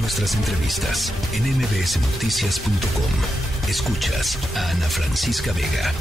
nuestras entrevistas en mbsnoticias.com. Escuchas a Ana Francisca Vega.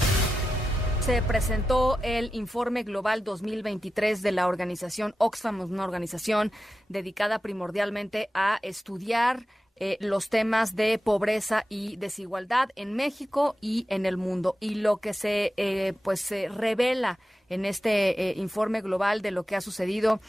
Se presentó el informe global 2023 de la organización Oxfam, una organización dedicada primordialmente a estudiar eh, los temas de pobreza y desigualdad en México y en el mundo. Y lo que se, eh, pues, se revela en este eh, informe global de lo que ha sucedido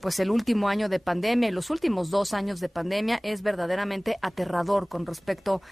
pues el último año de pandemia y los últimos dos años de pandemia es verdaderamente aterrador con respecto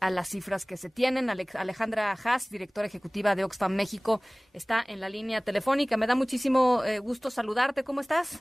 a las cifras que se tienen. Alejandra Haas, directora ejecutiva de Oxfam México, está en la línea telefónica. Me da muchísimo gusto saludarte. ¿Cómo estás?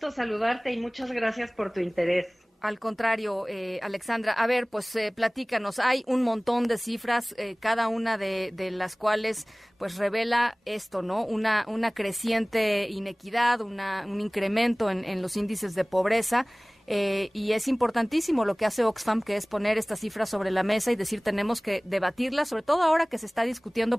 Gusto saludarte y muchas gracias por tu interés. Al contrario, eh, Alexandra, a ver, pues eh, platícanos. Hay un montón de cifras, eh, cada una de, las cuales pues revela esto, ¿no? Una, una creciente inequidad, una, un incremento en, en los índices de pobreza. Y es importantísimo lo que hace Oxfam, que es poner estas cifras sobre la mesa y decir tenemos que debatirlas, sobre todo ahora que se está discutiendo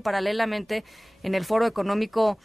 paralelamente en el Foro Económico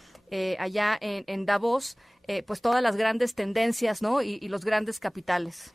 allá en, Davos. Eh, pues todas las grandes tendencias ¿no? y, los grandes capitales.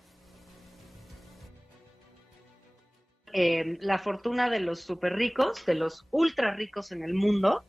Eh, la fortuna de los super ricos, de los ultra ricos en el mundo,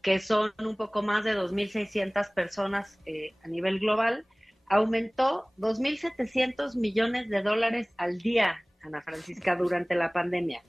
que son un poco más de 2.600 personas eh, a nivel global, aumentó 2.700 millones de dólares al día, Ana Francisca, durante la pandemia.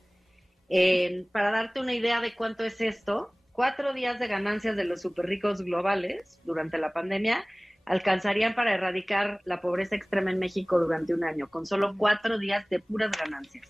para darte una idea de cuánto es esto, cuatro días de ganancias de los super ricos globales durante la pandemia alcanzarían para erradicar la pobreza extrema en México durante un año, con solo cuatro días de puras ganancias.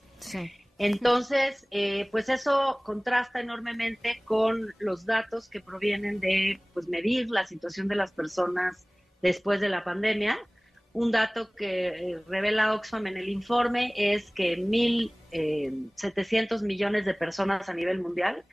Entonces, eh, pues eso contrasta enormemente con los datos que provienen de pues, medir la situación de las personas después de la pandemia. Un dato que eh, revela Oxfam en el informe es que 1.700 eh, millones de personas a nivel mundial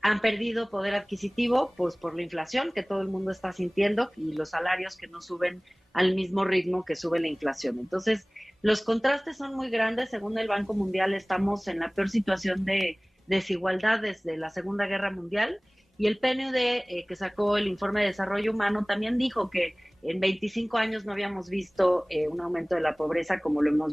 han perdido poder adquisitivo pues por la inflación que todo el mundo está sintiendo y los salarios que no suben al mismo ritmo que sube la inflación. Entonces, los contrastes son muy grandes. Según el Banco Mundial, estamos en la peor situación de desigualdad desde la Segunda Guerra Mundial. Y el PNUD, eh, que sacó el informe de desarrollo humano, también dijo que en 25 años no habíamos visto eh, un aumento de la pobreza como lo hemos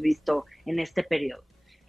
visto en este periodo.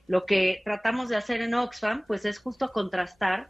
Lo que tratamos de hacer en Oxfam, pues es justo contrastar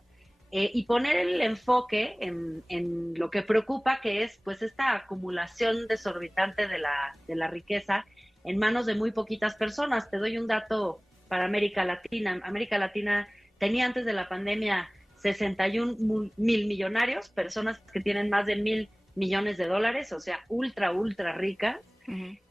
eh, y poner el enfoque en, lo que preocupa, que es pues esta acumulación desorbitante de la, de la riqueza en manos de muy poquitas personas. Te doy un dato para América Latina. América Latina tenía antes de la pandemia 61 mil millonarios, personas que tienen más de mil millones de dólares, o sea, ultra, ultra ricas.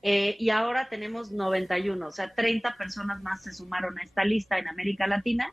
Eh, y ahora tenemos 91, o sea, 30 personas más se sumaron a esta lista en América Latina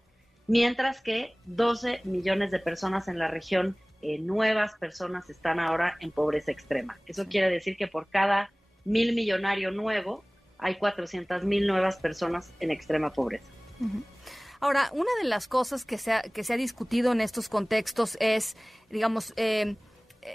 mientras que 12 millones de personas en la región, eh, nuevas personas, están ahora en pobreza extrema. Eso quiere decir que por cada mil millonario nuevo hay 400 mil nuevas personas en extrema pobreza. Ahora, una de las cosas que se ha, que se ha discutido en estos contextos es, digamos, eh, eh,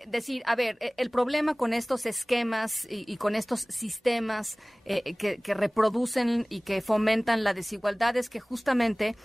decir, a ver, eh, el problema con estos esquemas y, con estos sistemas eh, que, reproducen y que fomentan la desigualdad es que justamente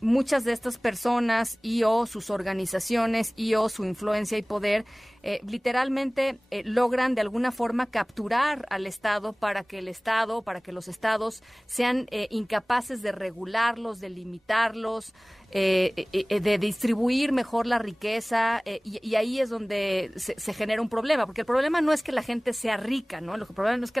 muchas de estas personas y o sus organizaciones y o su influencia y poder eh, literalmente eh, logran de alguna forma capturar al Estado para que el Estado, para que los Estados sean eh, incapaces de regularlos, de limitarlos, de distribuir mejor la riqueza y, ahí es donde se, genera un problema, porque el problema no es que la gente sea rica, ¿no? El problema no es que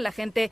la gente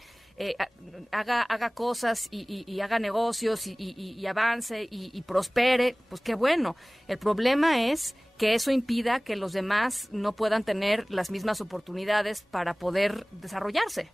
haga, haga cosas y, haga negocios y, avance y, prospere, pues qué bueno. El problema es que eso impida que los demás no puedan tener las mismas oportunidades para poder desarrollarse.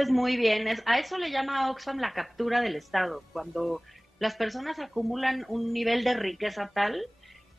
Es muy bien, es, a eso le llama Oxfam la captura del Estado, cuando las personas acumulan un nivel de riqueza tal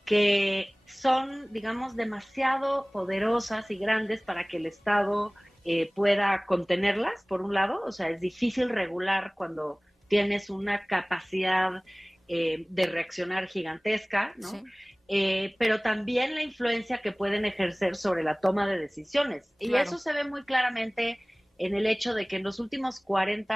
que son, digamos, demasiado poderosas y grandes para que el Estado eh, pueda contenerlas, por un lado, o sea, es difícil regular cuando tienes una capacidad eh, de reaccionar gigantesca, ¿no? Eh, pero también la influencia que pueden ejercer sobre la toma de decisiones. Y eso se ve muy claramente en el hecho de que en los últimos 40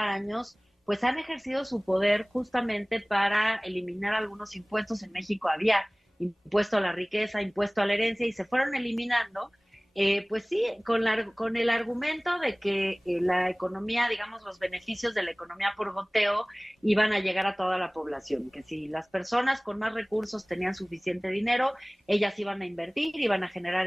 años, pues han ejercido su poder justamente para eliminar algunos impuestos. En México había impuesto a la riqueza, impuesto a la herencia y se fueron eliminando eh, pues sí, con, con el argumento de que eh, la economía, digamos, los beneficios de la economía por goteo iban a llegar a toda la población, que si las personas con más recursos tenían suficiente dinero, ellas iban a invertir, iban a generar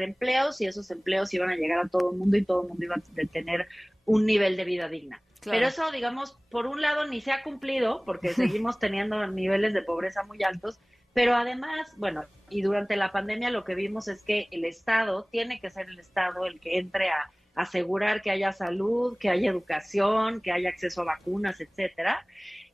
empleos y esos empleos iban a llegar a todo el mundo y todo el mundo iba a tener un nivel de vida digna. Pero eso, digamos, por un lado ni se ha cumplido porque seguimos teniendo niveles de pobreza muy altos, pero además, bueno, y durante la pandemia lo que vimos es que el Estado tiene que ser el Estado el que entre a asegurar que haya salud, que haya educación, que haya acceso a vacunas, etcétera.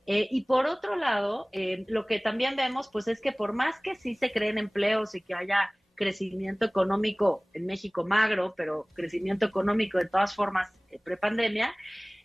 Eh, y por otro lado, eh, lo que también vemos, pues es que por más que sí se creen empleos y que haya crecimiento económico en México magro, pero crecimiento económico de todas formas eh, prepandemia,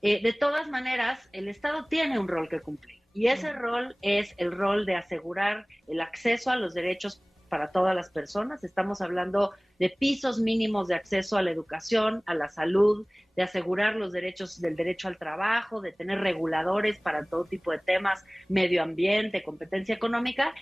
de todas maneras, el Estado tiene un rol que cumplir. Y ese rol es el rol de asegurar el acceso a los derechos para todas las personas. Estamos hablando de pisos mínimos de acceso a la educación, a la salud, de asegurar los derechos del derecho al trabajo, de tener reguladores para todo tipo de temas, medio ambiente, competencia económica,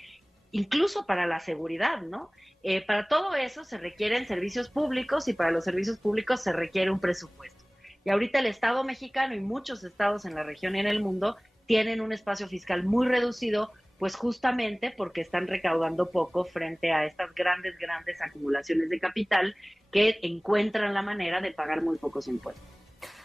incluso para la seguridad, ¿no? Eh, para todo eso se requieren servicios públicos y para los servicios públicos se requiere un presupuesto. Y ahorita el Estado mexicano y muchos estados en la región y en el mundo tienen un espacio fiscal muy reducido, pues justamente porque están recaudando poco frente a estas grandes, grandes acumulaciones de capital que encuentran la manera de pagar muy pocos impuestos.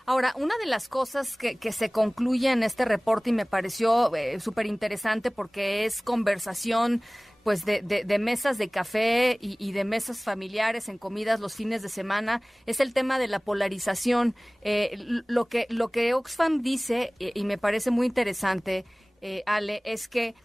Ahora, una de las cosas que, se concluye en este reporte y me pareció eh, súper interesante porque es conversación pues de, de, mesas de café y, de mesas familiares en comidas los fines de semana es el tema de la polarización. Eh, lo que lo que Oxfam dice eh, y me parece muy interesante, eh, Ale, es que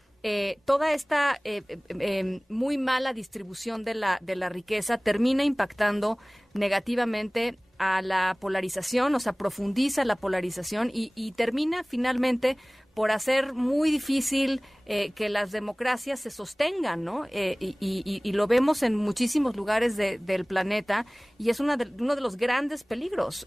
toda esta em, muy mala distribución de la de la riqueza termina impactando negativamente a la polarización, o sea, profundiza la polarización y, termina finalmente por hacer muy difícil eh, que las democracias se sostengan, ¿no? Eh, y, lo vemos en muchísimos lugares del planeta y es una uno de los grandes peligros.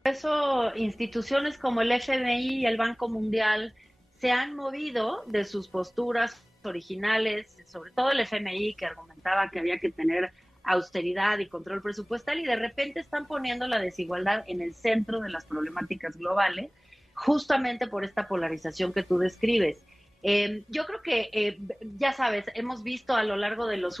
Eso, instituciones como el FMI y el Banco Mundial se han movido de sus posturas originales, sobre todo el FMI que argumentaba que había que tener austeridad y control presupuestal y de repente están poniendo la desigualdad en el centro de las problemáticas globales, justamente por esta polarización que tú describes. Em, yo creo que, eh, ya sabes, hemos visto a lo largo de los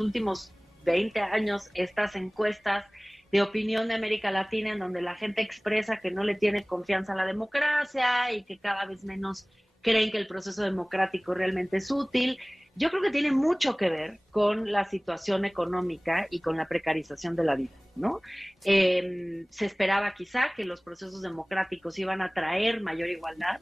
últimos 20 años estas encuestas de opinión de América Latina en donde la gente expresa que no le tiene confianza a la democracia y que cada vez menos creen que el proceso democrático realmente es útil. Yo creo que tiene mucho que ver con la situación económica y con la precarización de la vida, ¿no? Em, se esperaba quizá que los procesos democráticos iban a traer mayor igualdad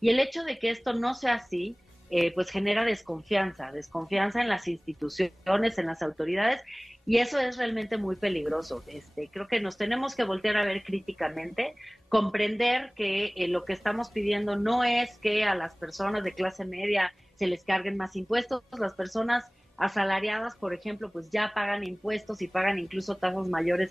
y el hecho de que esto no sea así, eh, pues genera desconfianza, desconfianza en las instituciones, en las autoridades y eso es realmente muy peligroso. Este, creo que nos tenemos que voltear a ver críticamente, comprender que eh, lo que estamos pidiendo no es que a las personas de clase media se les carguen más impuestos. Las personas asalariadas, por ejemplo, pues ya pagan impuestos y pagan incluso tasas mayores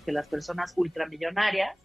que las personas ultramillonarias.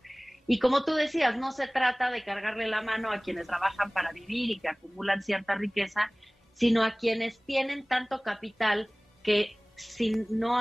Y como tú decías, no se trata de cargarle la mano a quienes trabajan para vivir y que acumulan cierta riqueza, sino a quienes tienen tanto capital que sin no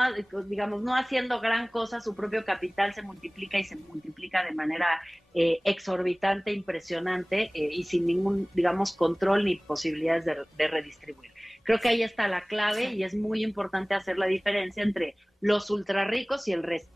digamos no haciendo gran cosa su propio capital se multiplica y se multiplica de manera eh, exorbitante impresionante eh, y sin ningún digamos control ni posibilidades de, redistribuir creo que ahí está la clave y es muy importante hacer la diferencia entre los ultra ricos y el resto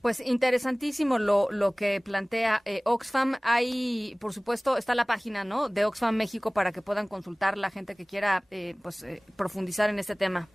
pues interesantísimo lo, lo que plantea eh, Oxfam. Hay, por supuesto, está la página ¿no? de Oxfam México para que puedan consultar la gente que quiera pues, profundizar en este tema.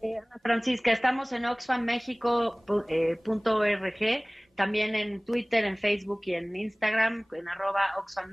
Eh, Francisca, estamos en oxfammexico.org, eh, también en Twitter, en Facebook y en Instagram, en arroba Oxfam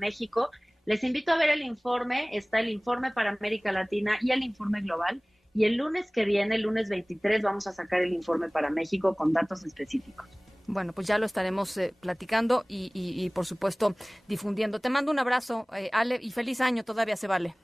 Les invito a ver el informe, está el informe para América Latina y el informe global. Y el lunes que viene, el lunes 23, vamos a sacar el informe para México con datos específicos. Bueno, pues ya lo estaremos eh, platicando y, por supuesto, difundiendo. Te mando un abrazo, Ale, y feliz año, todavía se vale.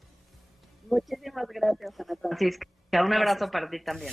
Muchísimas gracias, Ana Francisca. Un abrazo para ti también.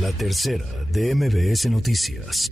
La tercera de MBS Noticias.